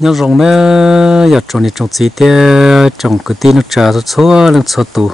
nhớ rồng nó giờ trồng thì trồng gì thế trồng cái tin nó trả số số nó số tù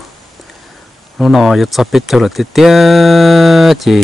nó nọ giờ sao biết cho là thế thế chỉ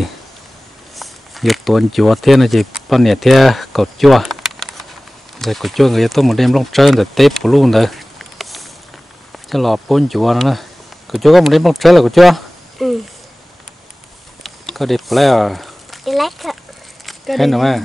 giờ tuần chùa thế này chỉ bao nhiêu thế cột chùa rồi cột chùa người tôi một đêm long trơn rồi tép luôn rồi cho lò bốn chùa nữa cột chùa có một đêm long trơn là cột chùa ừ có đẹp lẽ à đi lát ạ hết rồi mà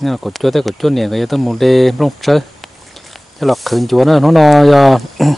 nhưng mà cột chùa tới cột chùa này người tôi một đêm long trơn cho lọ khẩn chùa nữa nó nó giờ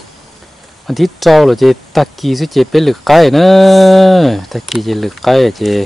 anh thích trâu là chị ta kỳ sẽ chị bé lực cái nữa ta kỳ chị lực cái chị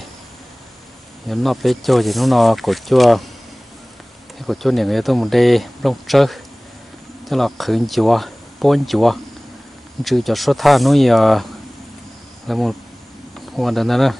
nếu nó bé cho chị nó nó cột chua cái cột chua này người tôi một đây đông trơ cho là khẩn chùa bốn chùa trừ cho số tha nó giờ là một hoàn thành đó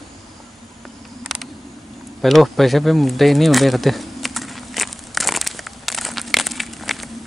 ไปลูกไปใช้เป็นเดนี่มันเดกันเถอะ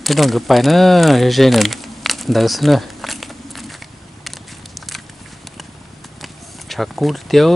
cái đồng cái bài nó rơi nè đỡ xin nữa chả cú tiêu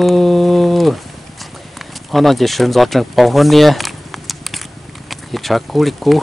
họ nói chỉ sinh ra trong bao hơn nè thì chả cú đi cú.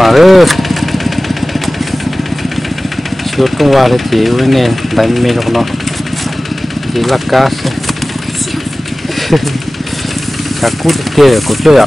Hãy subscribe cho chưa cũng vào thì chỉ với nè đánh mê nó. Chỉ là cá cá cút kia của chơi ạ?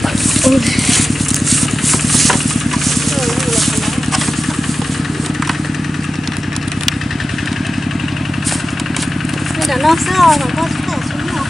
Nó sao mà có thể xuống rồi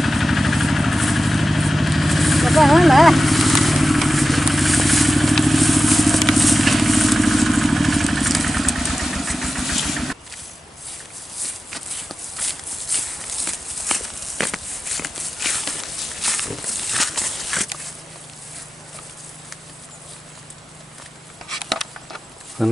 nó cái hơi mẹ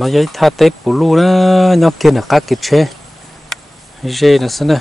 nó giấy tha tế bù lu đó nhóc kia là các cái chế. Dê là xin nè?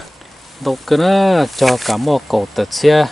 Đâu cái nó cho cả một cổ tật xe.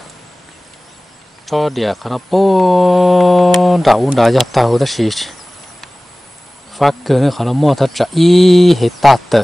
Cho địa khả nó bố uống đã cho tao đó xí phát cơ nó khả nó mua thật trả y, hết tạt tờ.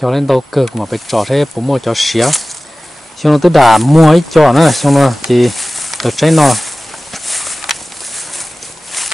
Cho nên đâu cơ mà phải trò thế, bố mua cho xía xong nó tôi đã mua ấy cho nó, xong nó thì ở trên nó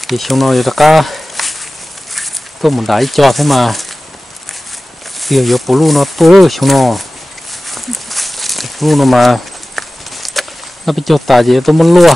thì xong nó giờ ta tôi muốn đáy cho thế mà. Bây giờ bố lu nó tôi xong nó. Lu nó mà. Nó bị cho tài gì tôi muốn lua.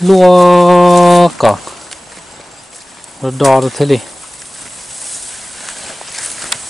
Lua cả. Nó đo được thế đi.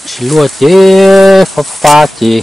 Chỉ lua chế pha pha chỉ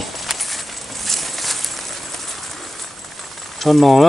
cho nó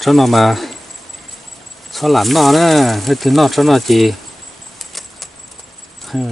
cho nó mà. Cho lắm nó đó cái thứ nó cho nó chỉ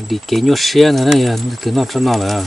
đi kế nhau xe nữa này à, thứ nó cho nó là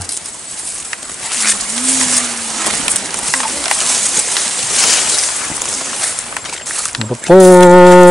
một bố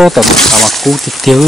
tầm tầm mặc cú thì tiêu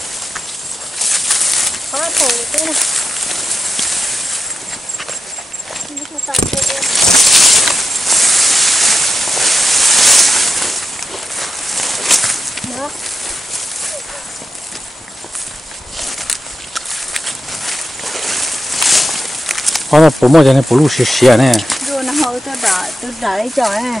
好了，不么在那不露是些呢。就那好在打，就打一脚哎，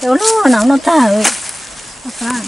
有路哪能打？我看，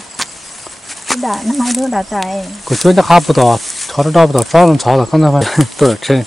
就打那还就打在。我觉得还不到，朝着到不到，早上朝着刚才吧，对，真，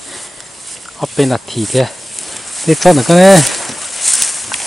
好被那体贴，你抓那个呢？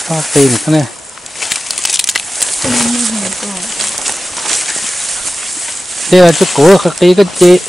抓被那个呢？对啊，这狗和这个鸡，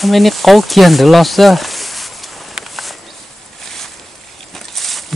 他们那狗见的老是。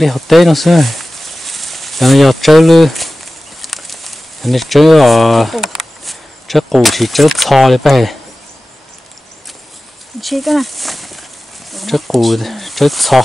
Đây học tết nó giờ nó giờ chơi luôn giờ nó chơi ở chơi cổ chỉ chơi thò đấy bay chi cái này. Chơi cổ chơi thò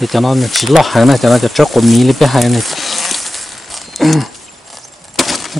thì cho nó chỉ lo hàng này cho nó chơi cổ mì lên bên hàng này.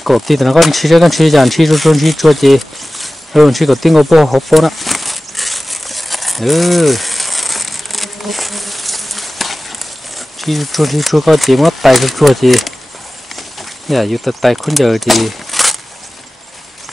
Cổ tí nó có chi chơi con chi dàn chi cho chi cho chi rồi chi có tiếng có bộ hộp bộ đó. Ừ chi cho chi cho có chỉ mất tay cho cho chi giờ yêu tay tay không giờ thì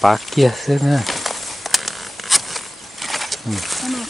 bá kia xưa nữa.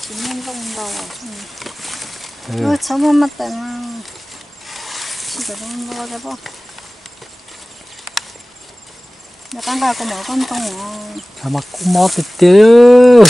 Chỉ vòng đầu ừ. ơ cháu mà mặt tại mà. Chỉ có vòng đầu ra bò. Nhà con gà con mở con tông à sao mà cũng cái tiêu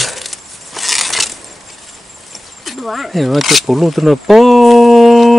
đùa thì mà chỉ phụ luôn tôi nó bố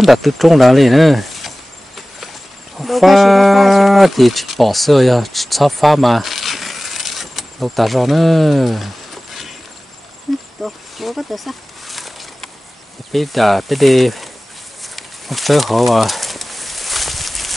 đặt từ trong đó liền nữa pha chỉ bỏ sơ ya sao pha mà đâu ta rồi nữa bây giờ bây đi một sơ họ và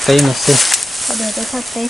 cây nó sẽ có được cái thật đấy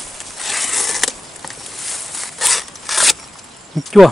chua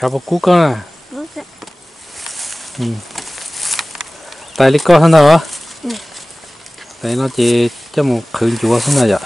chào bố cú con à rồi tại lý con thế nào á? Ừ. tại nó chỉ cho một khử chùa thế nào vậy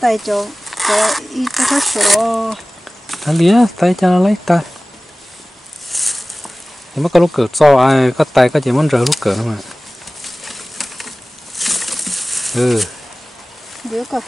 tay chỗ chỗ ít hết số ta lía tay cho nó lấy tay. Thì mới có lúc cỡ cho ai có tay có chỉ muốn rỡ lúc thôi mà ừ. Đứa coi.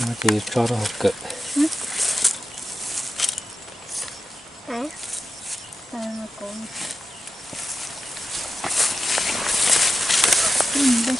Nó chỉ cho nó cỡ tay mà cũng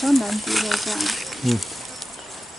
ừ số đàn gì rồi sao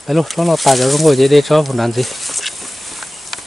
cái lúc đó nó tay cho nó ngồi dưới đây cho phần đàn gì?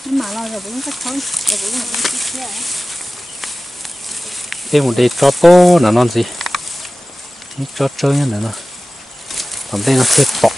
Nhưng mà lo rồi cũng có thôi rồi cũng là cái vậy thêm một đây cho bố là non gì? Cho chơi nữa nó. Còn đây nó sẽ bọc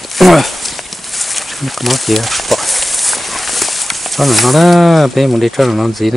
nó chỉ bọc cho là nó đó bên một đây cho là non gì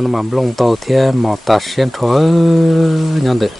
nè nó mà lông tàu thì mỏ tạt xuyên thối nhân được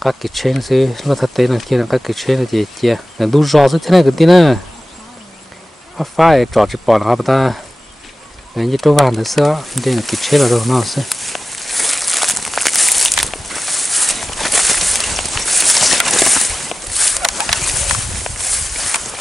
các cái trên gì nó thật tế là kia là các cái trên là gì kia là đu rò rất thế này cái tí nữa phát phải trò chỉ bỏ nó ta. Cái như trâu vàng nữa xưa đây là cái trên là đâu nó sẽ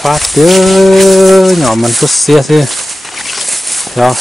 phát chứ nhỏ mình chút xia xí. Rồi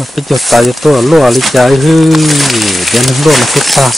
nó bây giờ tại cho tôi lúa đi chạy hư đến hôm đó nó chút xa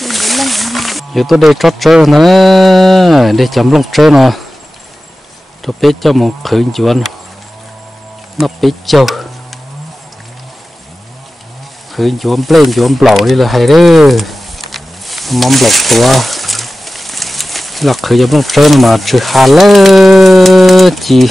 bị lưng giờ tôi đây trót trơ nữa để chấm lông trơ nó tôi biết cho một khởi chuan nó biết châu khởi chuan lên chuan bầu đi là hay đó mắm bầu tua là khởi chuan lông trơ mà trừ hà lơ chi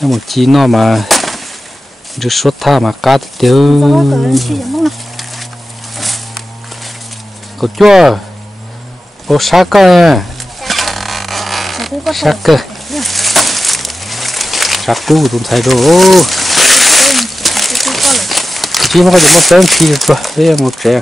nhưng một chi nó mà trừ suốt tha mà cá tiêu có chi nó có chua? Có sát cơ nha tự cơ sát cú tụi thầy đồ chỉ mà có một tên chỉ được rồi? Đây là một trẻ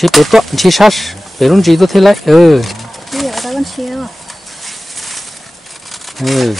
chỉ bé to chỉ sát bé luôn chỉ tôi thấy lại ừ. Ừ.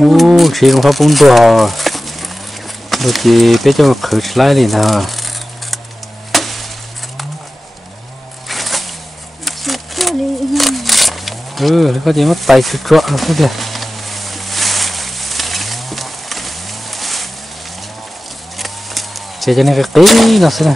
Ô chỉ không phải bốn đồ rồi chỉ bé cho khử lại đi đi ừ có gì mất tay sự trọ không được chế cho nên cái tí nó sẽ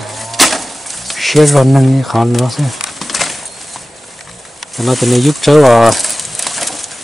xe ròn năng khó nó sẽ nó à, à, cho nên giúp cho vào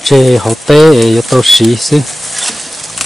chế hậu tế cho tôi xí xí.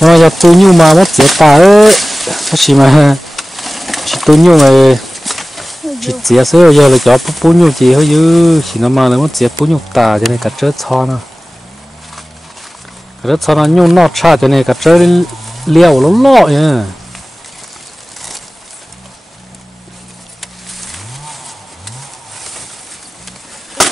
Nó giờ tôi nhu mà mất chế ta ấy nó chỉ mà, chỉ tôi nhu mà chỉ chế sữa giờ là cho bố bút như chỉ hơi dư chỉ nó mà nó mất chế bố nhu ta, cho nên cả chết cho nó. Cả chết cho nó nhu nó cha, cho nên cả chết liều nó lọ nhá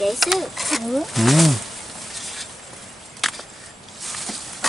trong chế sự ừ.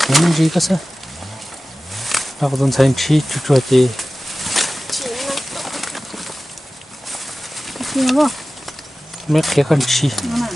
Cái gì cái sao? Nó có tôn thành chi chỉ nó chiều vô mấy cái con chi. Nó nè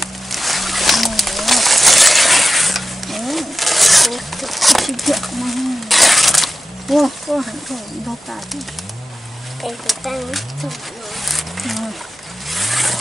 chi kiện mà vô vô hẳn thôi đâu cả chứ cái của tăng thủng nó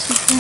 chi kiện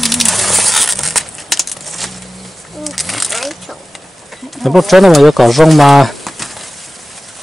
ai nó bốc trớ nó mà có cỏ rong mà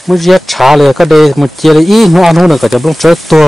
mới giết trảเลยก็เดมันเจเลยอีนัวนู้นก็จะบล็อกเจอตัว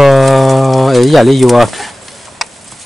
เอ๋ยอย่าเลยอยู่อ่ะ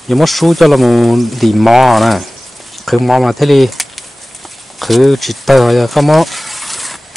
ยังไม่สู้จะเรามันดีมอนะคือมอมาเท่เลยคือจิตเตอร์yaเขามา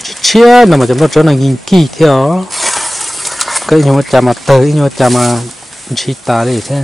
จิเชี่ยนะมันจะบล็อกเจอหนังยิงกี้เที่ยวก็ยังว่าจะมาเตอร์ยังว่าจะมาชิตาเลยใช่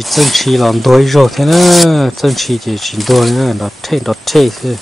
chỉ chân chỉ làm đôi rồi, thế nữa chân chỉ chỉ chỉ đôi nữa nó thế nó thế thôi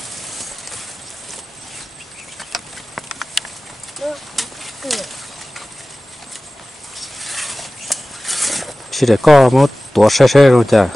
chỉ để có một tổ xe xe rồi chả.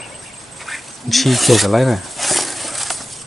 Chỉ chơi cái lấy này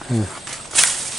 Ừ.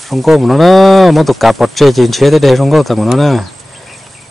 không có một nó đó một tụ cặp bọt chơi trên chế thế đây không có tầm nó nè.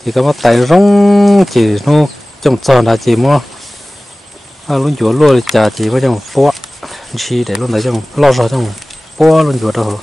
Chỉ có một tay rong, chỉ nó trong tròn là chỉ mua à luôn chúa luôn chả chỉ có trong bó chi để luôn đấy trong lo rồi trong bó luôn chúa đâu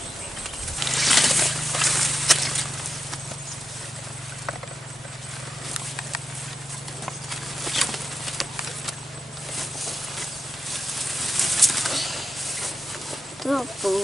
Nó phụ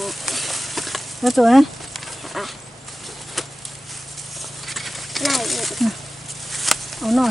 Nó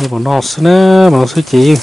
tuổi ấy. lại Ủa nó sao? như bọn nó xứ nữa mà nó xứ chỉ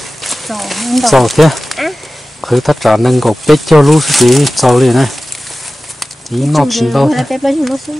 Trời, không đọc. giàu thế khởi thắt trả nâng gọc bếp cho lũ xứ chỉ giàu liền này chỉ nó Chừng chỉ gì đâu nó thế tép lấy nó xíu.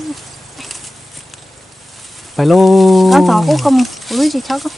phải lô Có thỏ cũng không, lưới gì chắc không?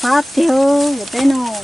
Phát tiêu, cái tên nào.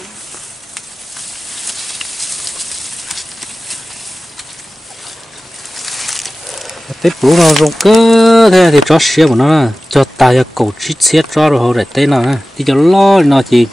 Tết bố nó rộng cơ thế thì cho xe của nó cho ta cho cổ chít xét cho rồi hồi để tên nào nè thì cho lo nó chỉ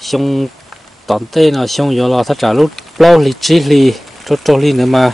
xong tón tên nó xong giờ lo thắt trả lúc lâu lì chi lì cho cho lì nữa mà.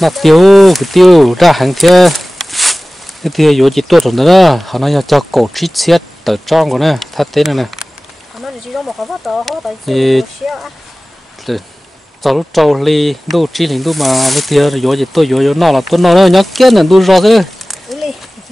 Nó tiêu cái tiêu ra hàng thế cái tiêu yếu chỉ tốt rồi đó họ nói cho cổ chít xét tờ trong của nó thắt tên này nè. Nó Thì- cho lúc trâu lì đu chi lì đu mà lúc tiêu rồi chỉ tôi yếu yếu nó là tôi nó nó nhắc kia là đu rõ thế.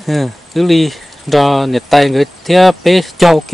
Ừ cứ đi ra nhiệt tay người theo bé cho ok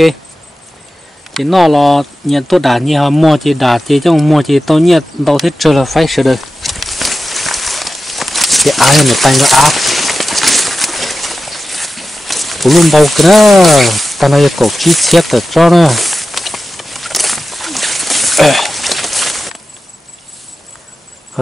chỉ nó là nhiệt tôi nhiệt họ mua chỉ đá chỉ trong mua chỉ tôi nhiệt đâu thích chơi là phải sửa được. Cái ai nhiệt tay nó áp cũng luôn bao cái đó ta nói cổ chi xét được cho nó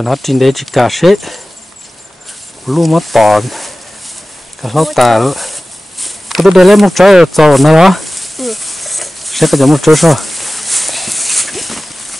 nó trên đấy chỉ cả sét luôn mất tòn cái lóc tà đó cái tôi để lên một trái cho nó đó sẽ có một trái sao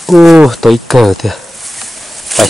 ô tôi cờ thì phải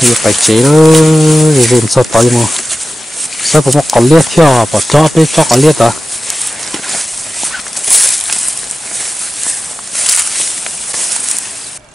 giờ phải chế nó rồi làm sao tới mà sao có một con liệt theo bỏ cho bên cho con liệt đó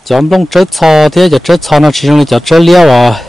chọn bông trái cho, thế giờ trái cho nó chỉ trong giờ cho liêu à.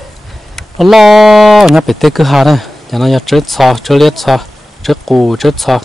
Lo nhá bị tê cứ hà này giờ nó giờ trái cho trái liêu cho trái cù trái cho.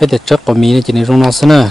Bây giờ trái quả mì này chỉ nên dùng nó xin à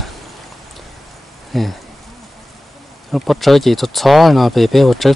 nó bắt trái chỉ cho thọ nó bị bị trái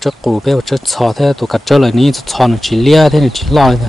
trái củ bị trái cho. Thế tụ cả trái lại ní, cho thọ nó chỉ liêu thế này chỉ lo thôi.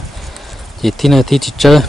Chỉ thi này thi chỉ trái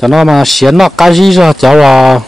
cho nó mà xiên nó cái gì ra cháu à.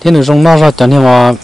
Thế này dùng nó ra cho nên mà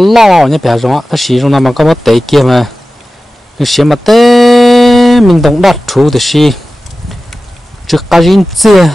nó lo nhé bé rồi cái xí trong nó mà có một tế kia mà. Cái gì mà tế mình đồng đặt chú thì xí. Chứ cá rin chưa?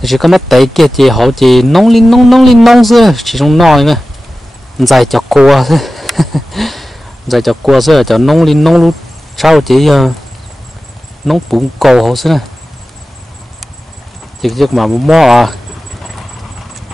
Thì chỉ có một tế kia thì họ chỉ nông linh nông nông linh nông xưa chỉ trong nó nữa dài cho cua thôi. Dài cho cua xưa cho nông linh nông lúc sau chỉ ờ, nông bún cầu họ xưa chỉ trước mà mua à?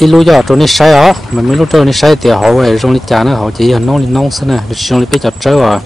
Đi lúc giờ trốn đi sai á mà mấy lúc trốn đi sai thì họ về trong đi chán nó họ chỉ là nông đi nông xin nè được trong đi bé cho chơi à.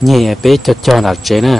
Nhẹ bé cho cho là chế nè.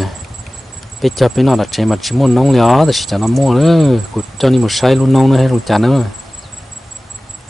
Bé cho bé nó là chế mà chỉ muốn nông liao thì chỉ cho nó mua nữa. Của cho đi một sai luôn nông nữa hay luôn chán nữa.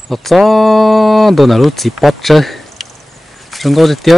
Nó cho đồ nào lúc chỉ bắt chơi chúng tôi thì tiêu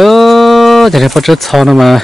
chỉ là bắt chơi sao nữa mà.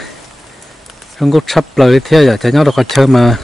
Chúng tôi chấp lời thế giờ chỉ nhau được có chơi mà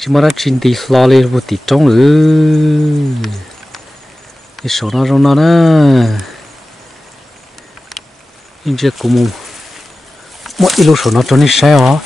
chỉ mà đã chín thì lo lên một tí trong nữa cái số nó trong nó nè nhưng chưa cũng một mỗi ít lúc số nó cho nên sai hả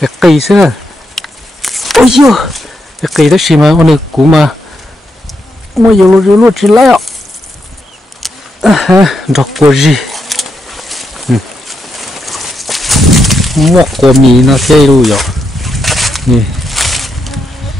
cái cây xưa ôi yo cái cây đó xí mà ông này cũng mà ôi yo lo lô chỉ lại ạ à ha rồi qua gì mua quả mì nó chơi luôn rồi nè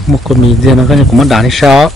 một con mì giờ nó cái này cũng mất đá đi sao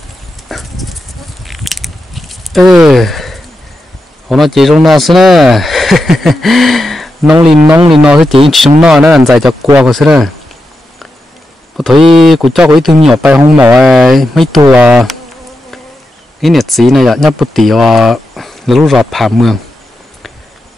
ừ hôm nay chỉ trong nó xí nè nông lì nông lì nó sẽ chỉ trong nó nó ăn dài cho qua của xí nè có thấy của cho cái thương nhỏ bay không mỏ mấy tua cái nhiệt gì này ạ nhấp một tỉ là lúc rọt phá mường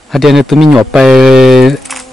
hay đây này tụi mình nhỏ bay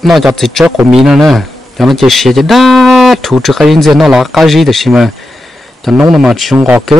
nó cho chỉ cho của mình nữa nữa cho nó chỉ xe chỉ đá thủ trước cái gì nó là cái gì được mà cho nông nó mà chung gọt cái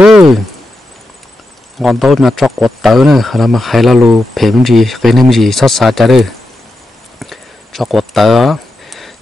còn tôi mà cho quạt tớ nữa là mà hay là lu phèm gì cái nem gì sát sát cho đây cho quạt tớ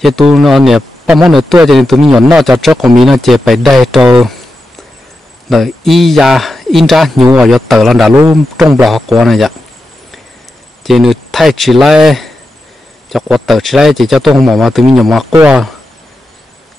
chứ tôi nó nè bao món nữa tôi thì tôi mình nó cho cho của mình nó chỉ phải đây cho đợi y ya in ra nhiều ở tờ là đã luôn trong bò của này vậy chỉ nữa thay chỉ lại cho quạt tờ chỉ lại chỉ cho tôi không mỏ mà tôi mình nhỏ mà qua.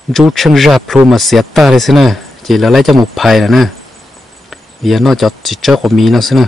Rú chân ra pro mà xé ta đấy xin nè. Chỉ là lấy cho một bài là nè. Bây giờ nó cho chỉ cho của mình nó xin nè.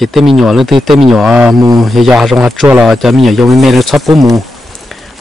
Chỉ tên mình nhỏ lên thì tên mình nhỏ à, mù, giờ giờ trong hạt chua là cho mình nhỏ dùng mẹ nó sắp bố mù.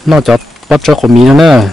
Nó cho bắt cho của mình nó nữa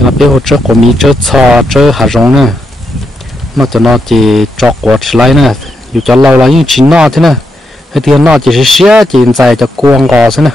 nó biết hỗ trợ của mình, cho cho cho hạt giống nè. Nó cho nó chỉ cho quạt lại nè. Dù cho lâu là những chín nó thế nè. Hay thì nó chỉ sẽ xé, chỉ dài cho cuồng gò thế nè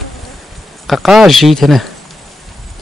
cá cá gì thế này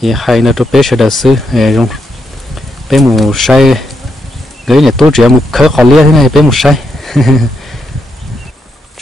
thì hay là tôi bé sẽ đặt sư rồi bé mù say gửi này tôi chỉ một khơi khó liên thế này bé mù say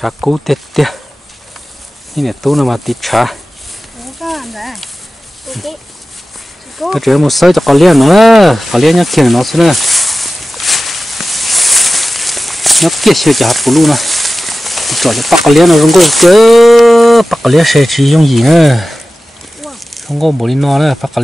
trà cú tết tết như này tôi nó mà tít trà tôi chỉ một say cho khó liên nữa khó liên nhắc kia nó xin nó kia chưa chả hạt của luôn này cho cho bắt có nó không có chứ bắt có sẽ chỉ dùng gì nữa. Không có bổ đi nó nữa bắt có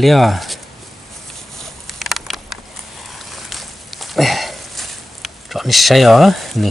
chọn đi ở nè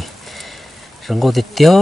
không có thì tiêu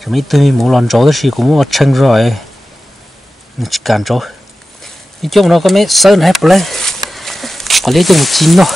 rồi mấy tôi muốn làm thì cũng muốn chân rồi. Mình chỉ cần chỗ đi chung nó có mấy sơn hết lấy có lấy cho một chín rồi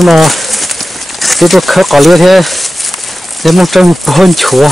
nó tôi tôi khơi có lấy thế. Để một trong con chúa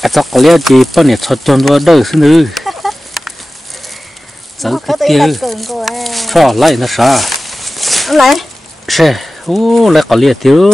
à chắc có lấy gì bao nhiêu cho chọn vào đời xin ư có cái tiêu cho lại nó sao lấy xe. Ô lại có liệt tiêu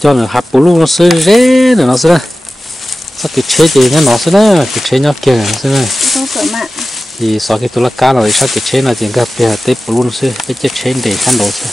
cho nó hạt bù lu nó sơ rế nó sơ ra sao cái chế gì nó nó sơ ra cái chế nhau kia nó sợ mạng thì sau khi tôi là cá rồi sao cái chế nó chỉ gặp bè tép bù lu nó sơ cái chế chế để khăn đồ sơ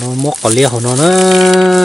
nó móc có liệt nó nó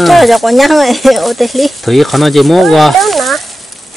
cho cho con nhang ấy ô tê li thủy khó nó chỉ móc qua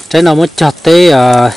trái nào mới chặt tê à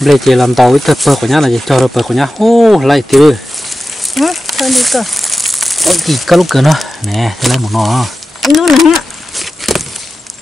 bây giờ làm tàu với tập bờ của nhà là gì cho được bờ của nhà ô lại tiêu thôi đi cơ ôi gì cá lúc cơ nó nè thế lấy một nó lúc này á.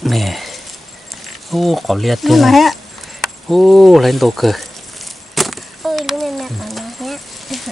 Nè ô có liệt lúc thế này này. á. Ô lên tổ cơ ôi lúc này mẹ còn nó nhé.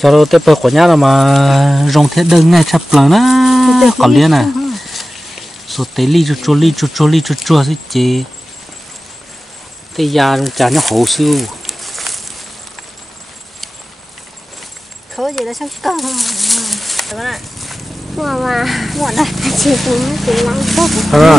Cho đâu tiếp bờ của nhà là mà rong thế đơn ngay chập lờ nó có liệt nè số tế ly cho cho ly cho cho ly cho cho thế chị thế già trong trà nó hậu siêu khơi gì đó xong. Cơ các bạn mà mà. Muộn đây chỉ cũng chỉ lắng tốt à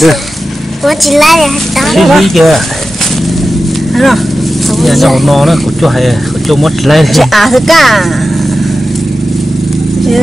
đưa. Nó chỉ lại là đó. Gì kìa thấy rồi. Giờ nó nó nó của cho hay của cho mất lên chạy à thứ cả. Chứ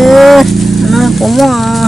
nó cũng mà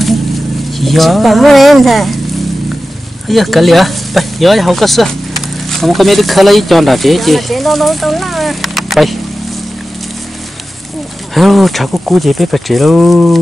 giờ cũng mà em thế bây giờ cái lìa. Bây giờ không có sữa không có mấy đứa khơi lấy cho đã chế chị chế đâu đâu đâu nào bây hello chào cô cô chị bé bà chị đâu.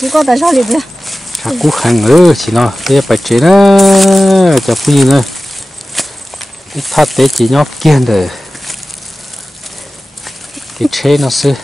Chú có tại sao liệt vậy? chào cô hàng ơi chị nó bé bà chị nó. Chào cô gì nữa cái thắt tế chị nhóc kiên rồi cái chế nó sư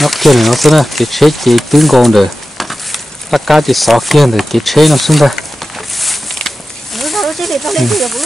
nó kia này nó xưa nè cái chế chỉ tương gòn được tất cả chỉ sáu kia được cái chế nó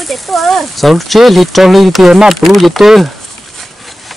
chết tôi ơi. sáu chế thì cho lên kia nát lú vậy tôi.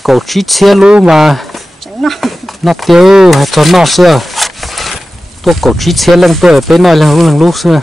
Cậu chỉ xe lú mà. Nó. Tiêu hay cho nó xưa. Tôi cậu chỉ xe lần tôi bên này là lần lú xưa.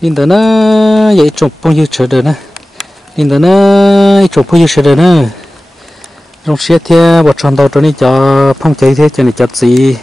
Nhìn tới nó vậy trồng bao nhiêu chờ đợi nè nên đó nó chụp bao sẽ được nữa trong xe thì bột tròn tàu cho nên cho phong cháy thế cho nên cho gì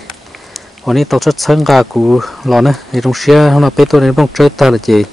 còn nên tàu rất sáng gà của lò nữa thì trong xe hôm nào bé tôi đến phong chơi ta là gì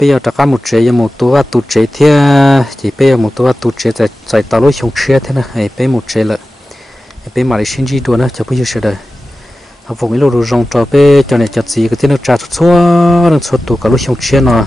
bây giờ chắc một chế một tô và tổ chế thì chỉ bây giờ một tô và tổ chế tại tại tàu lối xuống xe thế này hay bây một chế là bây mà lại xin gì đồ nữa cho bao nhiêu chờ đợi học vùng lô đồ rong cho bây cho nên chặt gì cái tiếng nó trả chút xóa đang xóa tụ cả lối xuống xe nào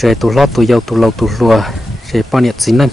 chơi tụ lót tụ dầu tụ lâu tụ lùa chơi bao nhiêu gì nên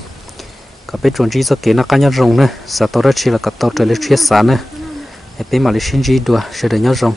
cả bé chuẩn chỉ cho kế nó cá nhau rồng nè sao tao đã chỉ là cả tao chơi lấy chia sản nữa bé mà lấy xin gì đùa chơi được nhau rồng